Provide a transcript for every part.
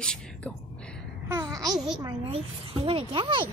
Shh, go. Uh, I hate my knife. I'm gonna die.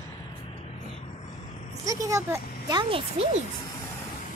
look looking up uh, down your sleeves.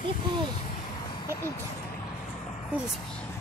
You. Let me get. me. way.